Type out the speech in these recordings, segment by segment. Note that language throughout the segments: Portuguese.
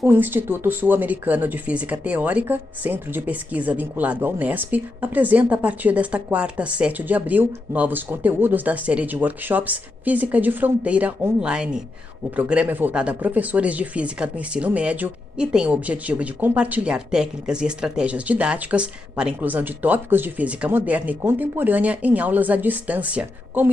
O Instituto Sul-Americano de Física Teórica, centro de pesquisa vinculado ao Unesp, apresenta a partir desta quarta, 7 de abril, novos conteúdos da série de workshops Física de Fronteira Online. O programa é voltado a professores de física do ensino médio e tem o objetivo de compartilhar técnicas e estratégias didáticas para a inclusão de tópicos de física moderna e contemporânea em aulas à distância, como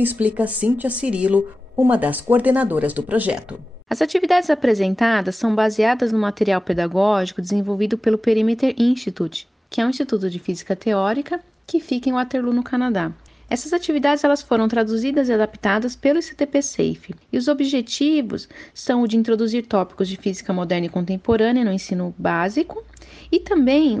explica Cíntia Cirilo, uma das coordenadoras do projeto. As atividades apresentadas são baseadas no material pedagógico desenvolvido pelo Perimeter Institute, que é um instituto de física teórica que fica em Waterloo, no Canadá. Essas atividades elas foram traduzidas e adaptadas pelo ICTP Safe, e os objetivos são o de introduzir tópicos de física moderna e contemporânea no ensino básico e também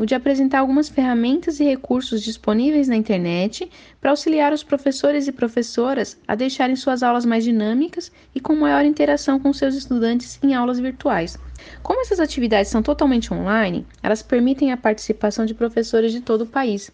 o de apresentar algumas ferramentas e recursos disponíveis na internet para auxiliar os professores e professoras a deixarem suas aulas mais dinâmicas e com maior interação com seus estudantes em aulas virtuais. Como essas atividades são totalmente online, elas permitem a participação de professores de todo o país.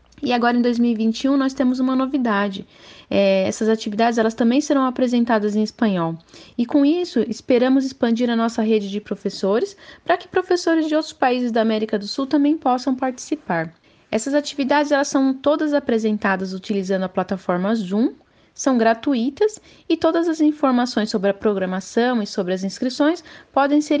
E agora em 2021 nós temos uma novidade. É, essas atividades elas também serão apresentadas em espanhol. E com isso esperamos expandir a nossa rede de professores para que professores de outros países da América do Sul também possam participar. Essas atividades elas são todas apresentadas utilizando a plataforma Zoom, são gratuitas e todas as informações sobre a programação e sobre as inscrições podem ser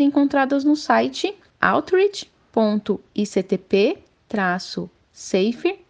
encontradas no site outreach.ictp-safe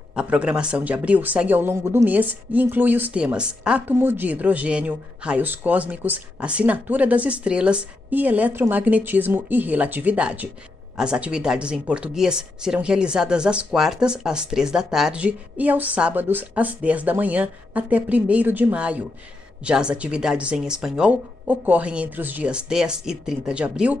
a programação de abril segue ao longo do mês e inclui os temas átomo de hidrogênio, raios cósmicos, assinatura das estrelas e eletromagnetismo e relatividade. As atividades em português serão realizadas às quartas, às três da tarde, e aos sábados, às dez da manhã, até 1 de maio. Já as atividades em espanhol ocorrem entre os dias 10 e 30 de abril,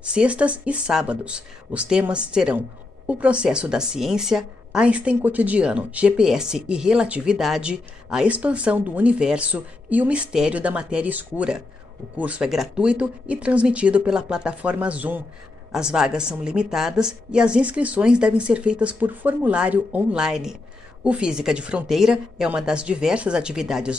sextas e sábados. Os temas serão o processo da ciência, Einstein cotidiano, GPS e relatividade, a expansão do universo e o mistério da matéria escura. O curso é gratuito e transmitido pela plataforma Zoom. As vagas são limitadas e as inscrições devem ser feitas por formulário online. O Física de Fronteira é uma das diversas atividades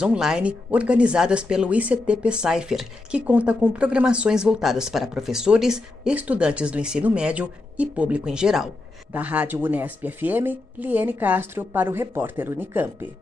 online organizadas pelo ICTP Cypher, que conta com programações voltadas para professores, estudantes do ensino médio e público em geral. Da Rádio Unesp FM, Liene Castro para o repórter Unicamp.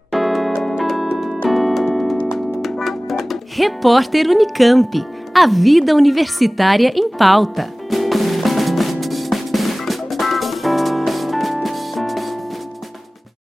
Repórter Unicamp. A vida universitária em pauta.